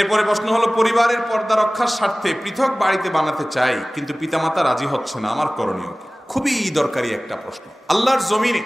এরপরে প্রশ্ন হলো, পরিবারের পর্দা রক্ষার স্বার্থে পৃথক বাড়িতে বানাতে চাই, কিন্তু পিতামাতা রাজি হচ্ছে না, আমার করণীয়? খুবই দরকারি একটা প্রশ্ন। আল্লাহর জমিনে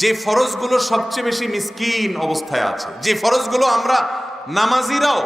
যে ফরজগুলো সবচেয়ে বেশি মিসকিন অবস্থায় আছে, যে ফরজগুলো আমরা নামাজিরাও,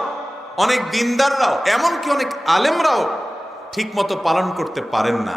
অনেক দিনদাররাও, এমনকি অনেক আলেমরাও ঠিক মতো পালন করতে পারেন না,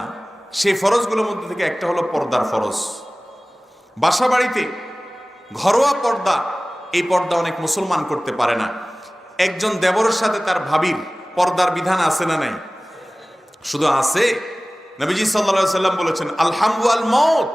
সেই ফরজগুলোর মধ্যে থেকে একটা হলো পর্দার ফরজ। বাসা বাড়িতে ঘরোয়া পর্দা, এই পর্দা অনেক মুসলমান করতে পারে না। একজন দেবরের সাথে তার ভাবির পর্দার বিধান আছে না নাই? শুধু আছে? নবীজি সাল্লা সাল্লাম বলেছেন আলহামু আল মত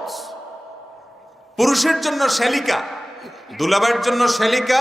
পুরুষের জন্য শ্যালিকা দুলাবের জন্য শ্যালিকা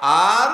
আর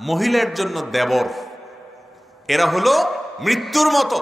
মহিলার জন্য দেবর। এরা হলো মৃত্যুর মতো।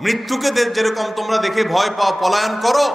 মৃত্যুকে যেরকম তোমরা দেখে ভয় পাও, পলায়ন করো,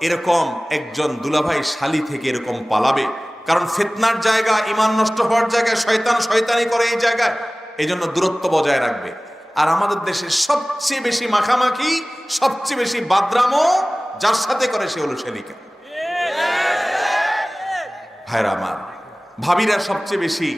এরকম একজন দুলাভাই শালি থেকে এরকম পালাবে। কারণ ফিতনার জায়গা ইমান নষ্ট হওয়ার জায়গায় শয়তান শয়তানি করে এই জায়গায় এই জন্য দূরত্ব বজায় রাখবে। আর আমাদের দেশে সবচেয়ে বেশি মাখামাখি, সবচেয়ে বেশি বাদরামো, যার সাথে করে সে হলো শালিকা ভাইরা আমার, ভাবিরা সবচেয়ে বেশি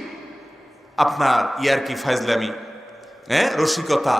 আপনার ইয়ারকি ফাইজলামি হ্যাঁ? রসিকতা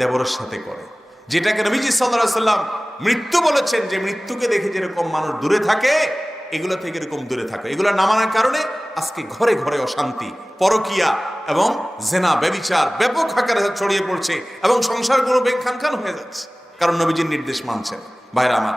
দেবরের সাথে করে। যেটাকে নবীজি সাল্লাহ সাল্লাম মৃত্যু বলেছেন, যে মৃত্যুকে দেখে যেরকম মানুষ দূরে থাকে এগুলো থেকে এরকম দূরে থাকে। এগুলো নামানোর কারণে আজকে ঘরে ঘরে অশান্তি, পরকিয়া এবং জেনা, ব্যবিচার ব্যাপক আকারে ছড়িয়ে পড়ছে এবং সংসারগুলো খান হয়ে যাচ্ছে। কারণ নবীজির নির্দেশ মানছেন। ভাইরা আমার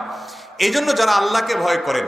এই জন্য যারা আল্লাহকে ভয় করেন,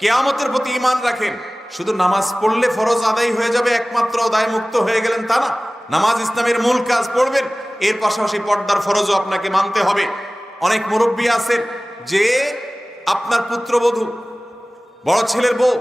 কেয়ামতের প্রতি ইমান রাখেন, শুধু নামাজ পড়লে ফরজ আদায় হয়ে যাবে, একমাত্র দায় মুক্ত হয়ে গেলেন তা না। নামাজ ইসলামের মূল কাজ পড়বেন, এর পাশাপাশি পর্দার ফরজও আপনাকে মানতে হবে। অনেক মুরব্বী আছেন যে আপনার পুত্রবধূ বড় ছেলের বউ,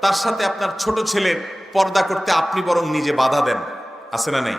তার সাথে আপনার ছোট ছেলের পর্দা করতে আপনি বরং নিজে বাধা দেন। আছে না নেই?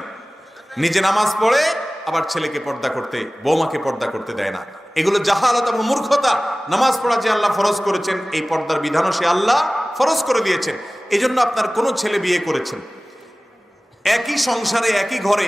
নিজে নামাজ পড়ে, আবার ছেলেকে পর্দা করতে বৌমাকে পর্দা করতে দেয় না। এগুলো জাহালত এবং মূর্খতা। নামাজ পড়া যে আল্লাহ ফরজ করেছেন, এই পর্দার বিধানও সে আল্লাহ ফরজ করে দিয়েছেন। এই জন্য আপনার কোনো ছেলে বিয়ে করেছেন। একই সংসারে, একই ঘরে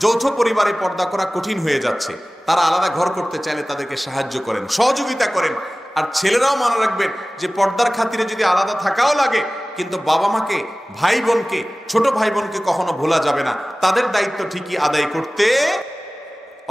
যৌথ পরিবারে পর্দা করা কঠিন হয়ে যাচ্ছে। তারা আলাদা ঘর করতে চাইলে তাদেরকে সাহায্য করেন, সহযোগিতা করেন। আর ছেলেরাও মনে রাখবেন যে পর্দার খাতিরে যদি আলাদা থাকাও লাগে, কিন্তু বাবা মাকে, ভাই বোনকে, ছোট ভাই বোনকে কখনো ভোলা যাবে না। তাদের দায়িত্ব ঠিকই আদায় করতে,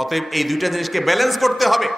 অতএব এই দুইটা জিনিসকে ব্যালেন্স করতে হবে।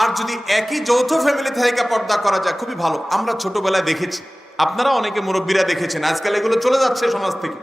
আর যদি একই যৌথ ফ্যামিলি থেকে পর্দা করা যায়, খুবই ভালো। আমরা ছোটবেলায় দেখেছি, আপনারা অনেকে মুরব্বীরা দেখেছেন, আজকাল এগুলো চলে যাচ্ছে সমাজ থেকে,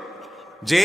যে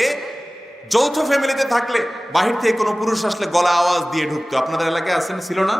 যৌথ ফ্যামিলিতে থাকলে বাহির থেকে কোনো পুরুষ আসলে গলা আওয়াজ দিয়ে ঢুকতো। আপনাদের এলাকায় আসেন ছিল না?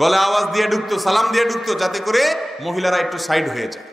গলা আওয়াজ দিয়ে ঢুকতো, সালাম দিয়ে ঢুকতো, যাতে করে মহিলারা একটু সাইড হয়ে যায়।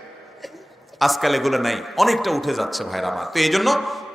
আজকাল এগুলো নাই, অনেকটা উঠে যাচ্ছে ভাইরা আমার। তো এই জন্য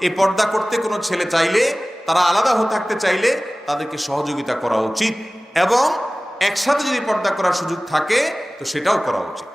এই পর্দা করতে কোনো ছেলে চাইলে, তারা আলাদা হয়ে থাকতে চাইলে তাদেরকে সহযোগিতা করা উচিত এবং একসাথে যদি পর্দা করার সুযোগ থাকে, তো সেটাও করা উচিত।